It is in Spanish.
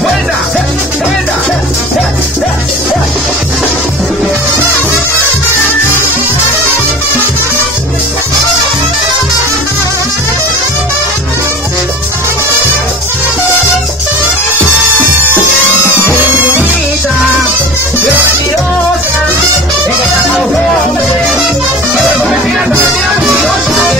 buena.